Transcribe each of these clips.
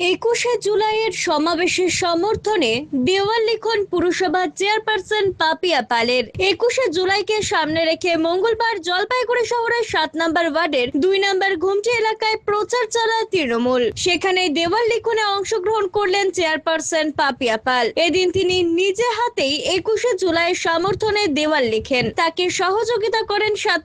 একুশে জুলাইয়ের সমাবেশের সমর্থনে দেওয়াল লিখন পুরসভার চেয়ারপারসন পাপিয়া পালের। একুশে জুলাইকে সামনে রেখে মঙ্গলবার জলপাইগুড়ি শহরের সাত নম্বর ওয়ার্ডের দুই নম্বর ঘুমটি এলাকায় প্রচার চালায় তৃণমূল। সেখানে দেওয়াল লিখনে অংশগ্রহণ করলেন চেয়ারপারসন পাপিয়া পাল। এদিন তিনি নিজে হাতেই একুশে জুলাইয়ের সমর্থনে দেওয়াল লিখেন। তাকে সহযোগিতা করেন সাত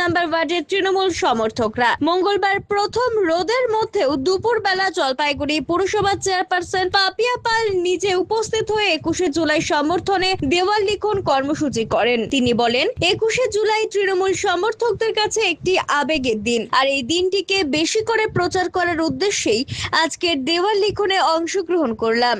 নম্বর ওয়ার্ডের তৃণমূল সমর্থকরা। মঙ্গলবার প্রথম রোদের মধ্যেও দুপুরবেলা জলপাইগুড়ি পুরসভার চেয়ারপারসন পাপিয়া পাল নিজে উপস্থিত হয়ে একুশে জুলাই সমর্থনে দেওয়াল লিখন কর্মসূচি করেন। তিনি বলেন, একুশে জুলাই তৃণমূল সমর্থকদের কাছে একটি আবেগের দিন, আর এই দিনটিকে বেশি করে প্রচার করার উদ্দেশ্যেই আজকের দেওয়াল লিখনে অংশগ্রহণ করলাম।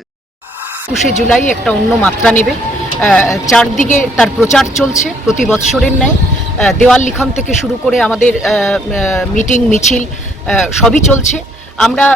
একুশে জুলাই একটা অন্য মাত্রা নেবে। চারদিকে তার প্রচার চলছে প্রতি বৎসরের ন্যায়। দেওয়াল লিখন থেকে শুরু করে আমাদের মিটিং, মিছিল সবই চলছে। আমরা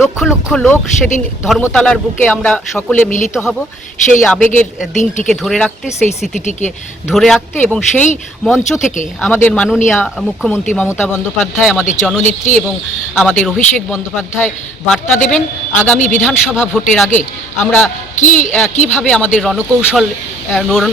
লক্ষ লক্ষ লোক সেদিন ধর্মতলার বুকে আমরা সকলে মিলিত হব। সেই আবেগের দিনটিকে ধরে রাখতে, সেই স্মৃতিটিকে ধরে রাখতে এবং সেই মঞ্চ থেকে আমাদের মাননীয় মুখ্যমন্ত্রী মমতা বন্দ্যোপাধ্যায়, আমাদের জননেত্রী এবং আমাদের অভিষেক বন্দ্যোপাধ্যায় বার্তা দেবেন আগামী বিধানসভা ভোটের আগে আমরা কি কীভাবে আমাদের রণকৌশল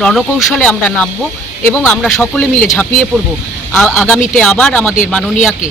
রণকৌশলে আমরা নামব এবং আমরা সকলে মিলে ঝাঁপিয়ে পড়ব। আগামীতে আবার আমাদের মাননীয়াকে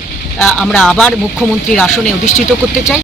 আমরা আবার মুখ্যমন্ত্রীর আসনে অধিষ্ঠিত করতে চাই।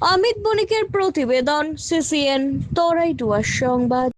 অমিত বণিকের প্রতিবেদন সিসিএন তরাই ডুয়ার সংবাদ।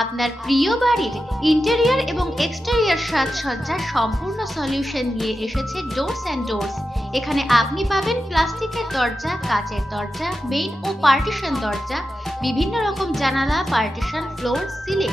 আপনার প্রিয় বাড়ির ইন্টেরিয়র এবং এক্সটেরিয়র সাজসজ্জার সম্পূর্ণ সলিউশন নিয়ে এসেছে ডোরস অ্যান্ড ডোরস এখানে আপনি পাবেন প্লাস্টিকের দরজা কাচের দরজা মেইন ও পার্টিশন দরজা বিভিন্ন রকম জানালা partition floor ceiling